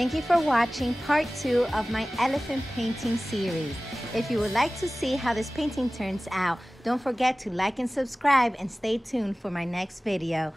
Thank you for watching part two of my elephant painting series. If you would like to see how this painting turns out, don't forget to like and subscribe and stay tuned for my next video.